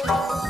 Bye.